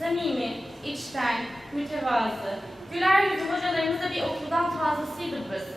Samimi, içten, mütevazı, güler yüzlü hocalarımızla bir okuldan fazlasıydı burası.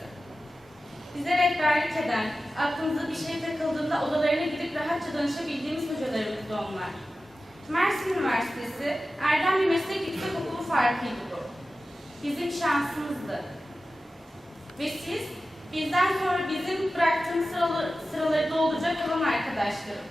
Bize rehberlik eden, aklımıza bir şey takıldığında odalarına gidip rahatça danışabildiğimiz hocalarımızdı onlar. Mersin Üniversitesi, Erdemli Meslek Yüksekokulu farkıydı bu. Bizim şansımızdı. Ve siz, bizden sonra bizim bıraktığımız sıraları, sıraları dolduracak olan arkadaşlarım.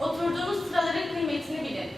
Oturduğunuz sıraların kıymetini bilin.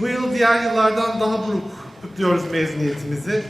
Bu yıl diğer yıllardan daha buruk kutluyoruz mezuniyetimizi.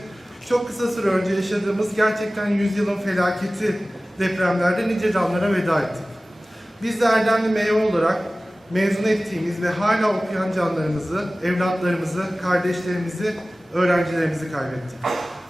Çok kısa süre önce yaşadığımız gerçekten yüzyılın felaketi depremlerde nice canlara veda ettik. Biz de Erdemli MYO olarak mezun ettiğimiz ve hala okuyan canlarımızı, evlatlarımızı, kardeşlerimizi, öğrencilerimizi kaybettik.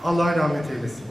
Allah rahmet eylesin.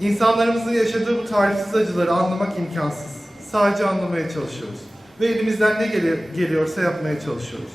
İnsanlarımızın yaşadığı bu tarifsiz acıları anlamak imkansız. Sadece anlamaya çalışıyoruz. Ve elimizden ne geli- geliyorsa yapmaya çalışıyoruz.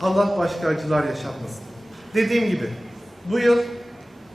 Allah başka acılar yaşatmasın. Dediğim gibi bu yıl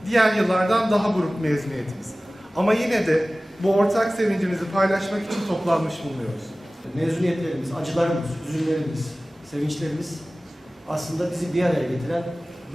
diğer yıllardan daha buruk mezuniyetimiz. Ama yine de bu ortak sevincimizi paylaşmak için toplanmış bulunuyoruz. Mezuniyetlerimiz, acılarımız, üzümlerimiz, sevinçlerimiz aslında bizi bir araya getiren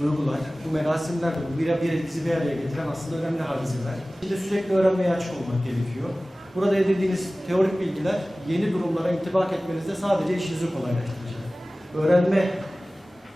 duygular. Bu merasimler de bu bir, bir bizi bir araya getiren aslında önemli hadiseler. Şimdi sürekli öğrenmeye açık olmak gerekiyor. Burada edindiğiniz teorik bilgiler yeni durumlara intibak etmenizde sadece işinizi kolaylaştıracak. Öğrenme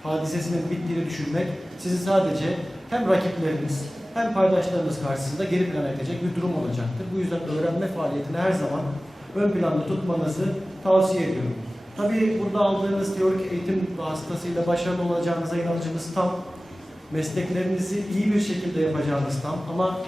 hadisesinin bittiğini düşünmek sizi sadece hem rakipleriniz hem paydaşlarınız karşısında geri plana itecek bir durum olacaktır. Bu yüzden öğrenme faaliyetini her zaman ön planda tutmanızı tavsiye ediyorum. Tabii burada aldığınız teorik eğitim vasıtasıyla başarılı olacağınıza inancımız tam. Mesleklerinizi iyi bir şekilde yapacağınız tam ama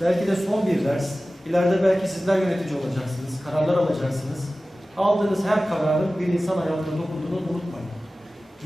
belki de son bir ders. İleride belki sizler yönetici olacaksınız, kararlar alacaksınız. Aldığınız her kararın bir insan hayatına dokunduğunu unutmayın.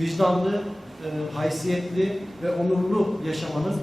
Vicdanlı, e, haysiyetli ve onurlu yaşamanın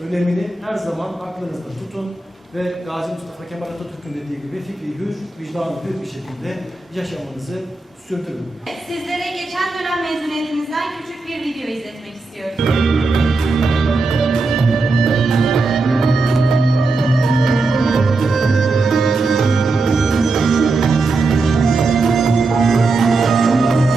önemini her zaman aklınızda tutun ve Gazi Mustafa Kemal Atatürk'ün dediği gibi fikri hür, vicdanı hür bir şekilde yaşamanızı sürdürün. Sizlere geçen dönem mezuniyetimizden küçük bir video izletmek istiyorum.